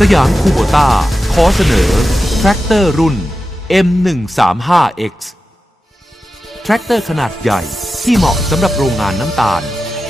สยามคูโบต้าขอเสนอ แทรกเตอร์รุ่น M135X แทรกเตอร์ขนาดใหญ่ที่เหมาะสำหรับโรงงานน้ำตาล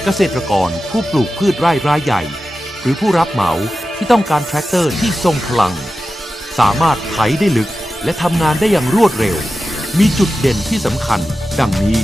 เกษตรกรผู้ปลูกพืชไร่รายใหญ่ หรือผู้รับเหมาที่ต้องการแทรกเตอร์ที่ทรงพลัง สามารถไถได้ลึกและทำงานได้อย่างรวดเร็ว มีจุดเด่นที่สำคัญ ดังนี้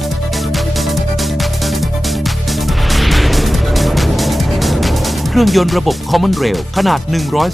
เครื่องยนต์ระบบ Common Rail ขนาด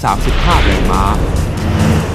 135 แรงม้า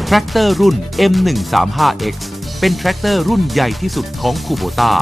แทรกเตอร์รุ่น M135X เป็นแทรกเตอร์รุ่นใหญ่ที่สุดของคูโบต้า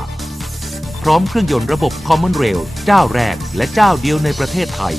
พร้อมเครื่องยนต์ระบบ Common Rail เจ้าแรกและเจ้าเดียวในประเทศไทย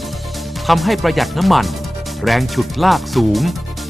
ทำให้ประหยัดน้ำมัน แรงฉุดลากสูง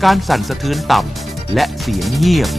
การสั่นสะเทือนต่ำและเสียงเงียบ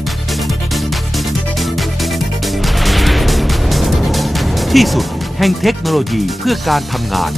ที่สุดแห่งเทคโนโลยีเพื่อการทำงาน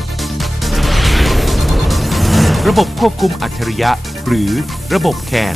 ระบบควบคุมอัจฉริยะ หรือระบบแคน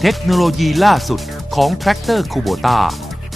เทคโนโลยีล่าสุดของแทรกเตอร์คูโบตา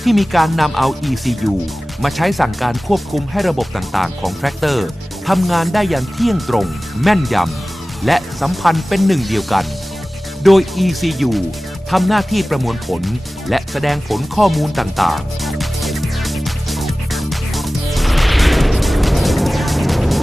ที่มีการนำเอา ECU มาใช้สั่งการควบคุมให้ระบบต่างๆ ของแทรกเตอร์ทำงานได้อย่างเที่ยงตรง แม่นยำและสัมพันธ์เป็นหนึ่งเดียวกัน โดย ECU ทำหน้าที่ประมวลผลและแสดงผลข้อมูลต่างๆ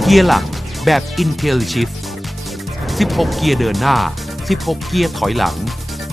เกียร์หลัก แบบ IntelliShift 16 เกียร์เดินหน้า 16 เกียร์ถอยหลัง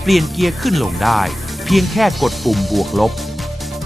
เปลี่ยนเกียร์ขึ้นลงได้ เพียงแค่กดปุ่มบวกลบ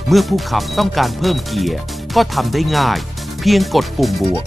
เมื่อผู้ขับต้องการเพิ่มเกียร์ก็ทำได้ง่าย เพียงกดปุ่มบวก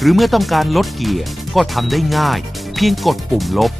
หรือเมื่อต้องการลดเกียร์ก็ทำได้ง่าย เพียงกดปุ่มลบ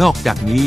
นอกจากนี้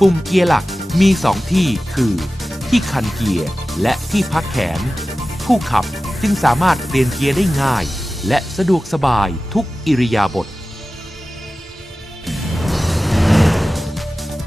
ปุ่มเกียร์หลักมี 2 ที่คือ ที่คันเกียร์และที่พักแขน ผู้ขับจึงสามารถเปลี่ยนเกียร์ได้ง่าย และสะดวกสบายทุกอิริยาบถ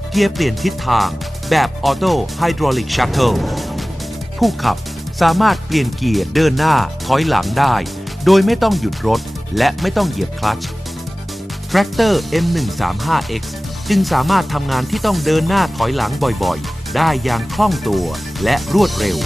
เกียร์เปลี่ยนทิศทางแบบออโต้ไฮดรอลิกชัตเทิลผู้ขับสามารถเปลี่ยนเกียร์เดินหน้าถอยหลังได้ โดยไม่ต้องหยุดรถและไม่ต้องเหยียบคลัตช์ Tractor M135X จึงสามารถทำงานที่ต้องเดินหน้าถอยหลังบ่อยๆ ได้อย่างคล่องตัวและรวดเร็ว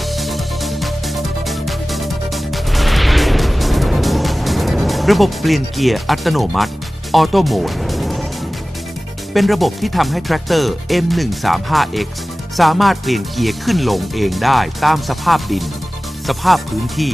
ระบบเปลี่ยนเกียร์อัตโนมัติ ออโตโหมด เป็นระบบที่ทำให้แทรกเตอร์ M135X สามารถเปลี่ยนเกียร์ขึ้นลงเองได้ตามสภาพดิน สภาพพื้นที่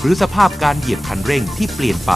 หรือสภาพการเหยียบคันเร่งที่เปลี่ยนไป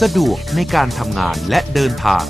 สะดวกในการทำงานและเดินทาง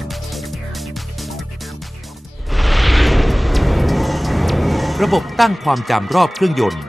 ระบบตั้งความจำรอบเครื่องยนต์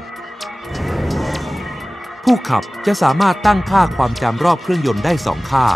ขับจะสามารถตั้งค่าความจำรอบเครื่องยนต์ได้ 2 ค่า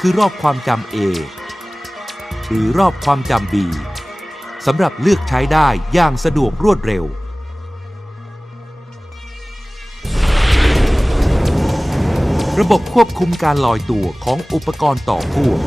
คือรอบความจำ A หรือรอบความจำ B สำหรับเลือกใช้ได้อย่างสะดวกรวดเร็ว ระบบควบคุมการลอยตัวของอุปกรณ์ต่อพ่วง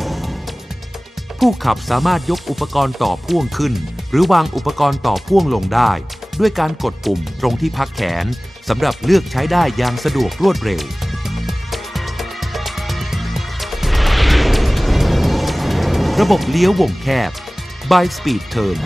ผู้ขับสามารถยกอุปกรณ์ต่อพ่วงขึ้น หรือวางอุปกรณ์ต่อพ่วงลงได้ ด้วยการกดปุ่มตรงที่พักแขน สำหรับเลือกใช้ได้อย่างสะดวกรวดเร็ว ระบบเลี้ยววงแคบ by speed turn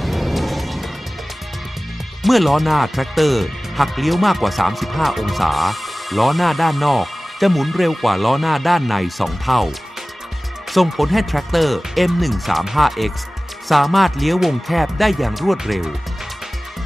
เมื่อล้อหน้าแทรกเตอร์ หักเลี้ยวมากกว่า 35 องศา ล้อหน้าด้านนอกจะหมุนเร็วกว่าล้อหน้าด้านใน 2 เท่า ส่งผลให้แทรกเตอร์ M135X สามารถเลี้ยววงแคบได้อย่างรวดเร็ว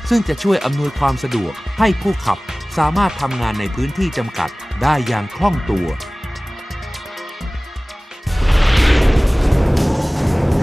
ซึ่งจะช่วยอำนวยความสะดวกให้ผู้ขับ สามารถทำงานในพื้นที่จำกัดได้อย่างคล่องตัว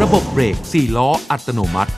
ระบบเบรก4ล้ออัตโนมัติ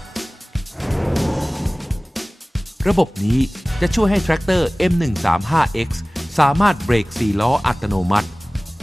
ระบบนี้จะช่วยให้แทรกเตอร์ M135X สามารถเบรก4ล้ออัตโนมัติ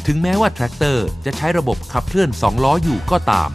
ถึงแม้ว่าแทรกเตอร์จะใช้ระบบขับเคลื่อน 2 ล้ออยู่ก็ตาม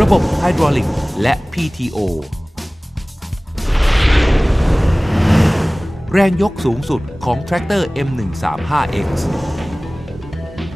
ระบบไฮดรอลิกและ PTO แรงยกสูงสุดของแทรกเตอร์ M135X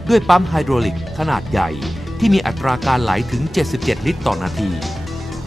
ด้วยปั๊มไฮดรอลิกขนาดใหญ่ที่มีอัตราการไหลถึง 77 ลิตรต่อนาที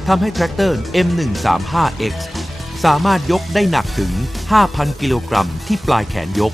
ทำให้แทรกเตอร์ M135X สามารถยกได้หนักถึง 5,000 กิโลกรัมที่ปลายแขนยก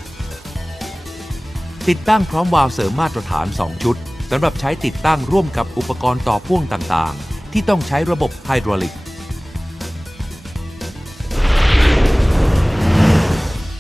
ติดตั้งพร้อมวาล์วเสริมมาตรฐาน 2 ชุดสำหรับใช้ติดตั้งร่วมกับอุปกรณ์ต่อพ่วงต่างๆ ที่ต้องใช้ระบบไฮดรอลิก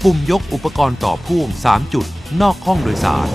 ปุ่มยกอุปกรณ์ต่อพ่วง 3 จุด นอกห้องโดยสาร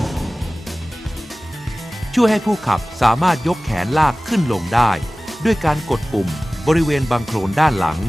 ช่วยให้ผู้ขับสามารถยกแขนลากขึ้นลงได้ ด้วยการกดปุ่มบริเวณบังโคลนด้านหลัง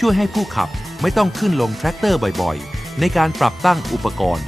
ช่วยให้ผู้ขับไม่ต้องขึ้นลงแทรกเตอร์บ่อยๆ ในการปรับตั้งอุปกรณ์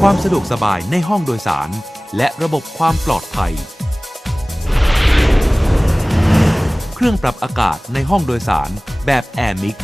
ความสะดวกสบายในห้องโดยสาร และระบบความปลอดภัย รื่องปรับอากาศในห้องโดยสารแบบ Air Mix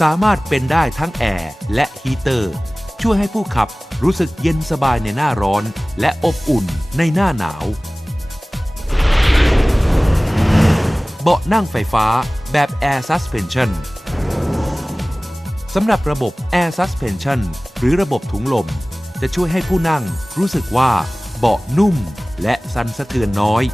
สามารถเป็นได้ทั้งแอร์และฮีเตอร์ ช่วยให้ผู้ขับรู้สึกเย็นสบายในหน้าร้อนและอบอุ่นในหน้าหนาว เบาะนั่งไฟฟ้าแบบ Air Suspension สำหรับระบบ Air Suspension หรือระบบถุงลม จะช่วยให้ผู้นั่งรู้สึกว่าเบาะนุ่มและสั่นสะเทือนน้อย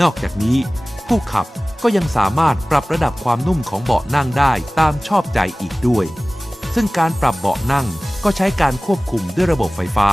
นอกจากนี้ ผู้ขับก็ยังสามารถปรับระดับความนุ่มของเบาะนั่งได้ตามชอบใจอีกด้วย ซึ่งการปรับเบาะนั่งก็ใช้การควบคุมด้วยระบบไฟฟ้า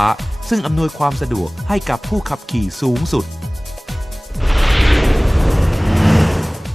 ซึ่งอำนวยความสะดวกให้กับผู้ขับขี่สูงสุด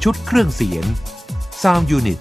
ชุดเครื่องเสียง Sound Unit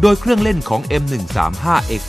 โดยเครื่องเล่นของ M135X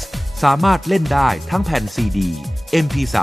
สามารถเล่นได้ทั้งแผ่น CD MP3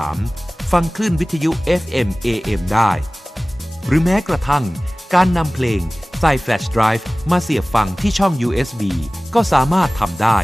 ฟังคลื่นวิทยุ FM AM ได้ หรือแม้กระทั่ง การนำเพลงใส่แฟลชไดรฟ์มาเสียบฟังที่ช่อง USB ก็สามารถทำได้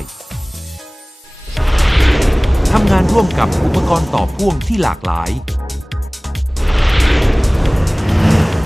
ทำงานร่วมกับอุปกรณ์ต่อพ่วงที่หลากหลาย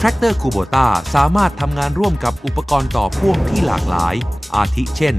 Tractor Kubota สามารถทำงานร่วมกับอุปกรณ์ต่อพ่วงที่หลากหลาย อาทิเช่น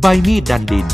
ใบมีดดันดิน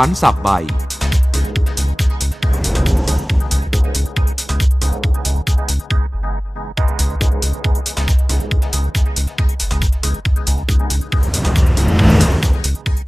านสับใบ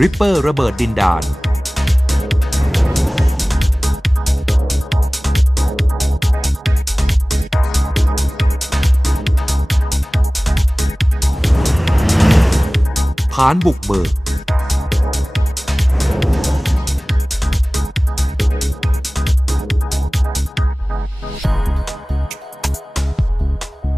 ริปเปอร์ระเบิดดินดานผานบุกเบิก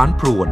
านพรวน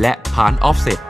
และผานออฟเซ็ต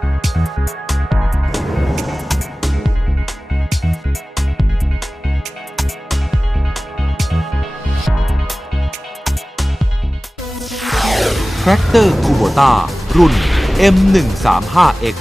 แทร c เตอร์คูโบต้ารุ่น M135X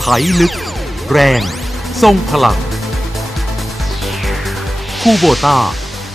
ไถลึก แรง ทรงพลัง คูโบตา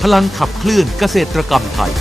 พลังขับเคลื่อนเกษตรกรรมไทย